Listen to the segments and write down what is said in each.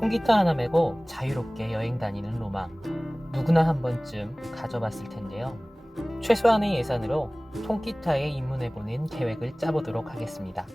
통기타 하나 메고 자유롭게 여행 다니는 로망. 누구나 한 번쯤 가져봤을 텐데요. 최소한의 예산으로 통기타에 입문해보는 계획을 짜보도록 하겠습니다.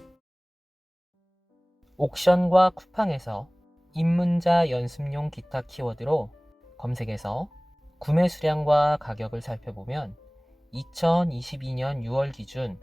옥션과 쿠팡에서 입문자 연습용 기타 키워드로 검색해서 구매 수량과 가격을 살펴보면 2022년 6월 기준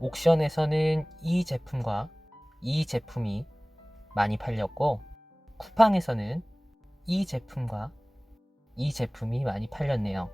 옥션에서는 이 제품과 이 제품이 많이 팔렸고 쿠팡에서는 이 제품과 이 제품이 많이 팔렸네요.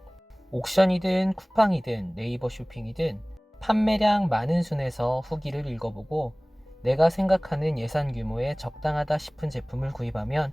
옥션이든 쿠팡이든 네이버 쇼핑이든 판매량 많은 순에서 후기를 읽어보고 내가 생각하는 예산 규모에 적당하다 싶은 제품을 구입하면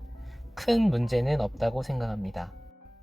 큰 문제는 없다고 생각합니다.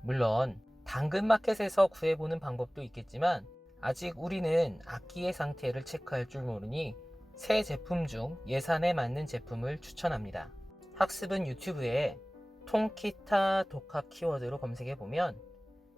물론 당근마켓에서 구해보는 방법도 있겠지만 아직 우리는 악기의 상태를 체크할 줄 모르니 새 제품 중 예산에 맞는 제품을 추천합니다. 학습은 유튜브에 통기타 독학 키워드로 검색해 보면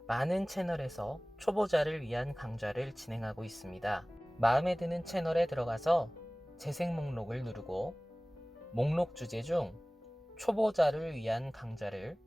많은 채널에서 초보자를 위한 강좌를 진행하고 있습니다. 마음에 드는 채널에 들어가서 재생 목록을 누르고 목록 주제 중 초보자를 위한 강좌를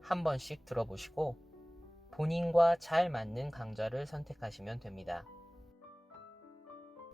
한 번씩 들어보시고 본인과 잘 맞는 강좌를 선택하시면 됩니다.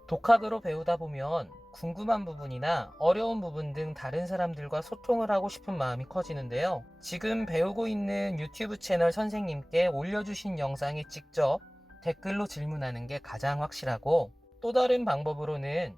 독학으로 배우다 보면 궁금한 부분이나 어려운 부분 등 다른 사람들과 소통을 하고 싶은 마음이 커지는데요. 지금 배우고 있는 유튜브 채널 선생님께 올려주신 영상에 직접 댓글로 질문하는 게 가장 확실하고 또 다른 방법으로는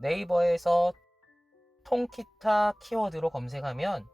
네이버에서 통기타 키워드로 검색하면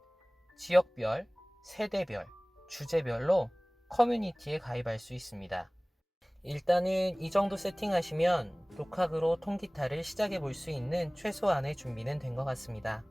지역별, 세대별, 주제별로 커뮤니티에 가입할 수 있습니다. 일단은 이 정도 세팅하시면 독학으로 통기타를 시작해 볼 수 있는 최소한의 준비는 된 것 같습니다.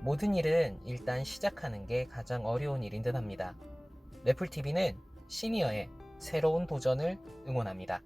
모든 일은 일단 시작하는 게 가장 어려운 일인 듯 합니다. 래플TV는 시니어의 새로운 도전을 응원합니다.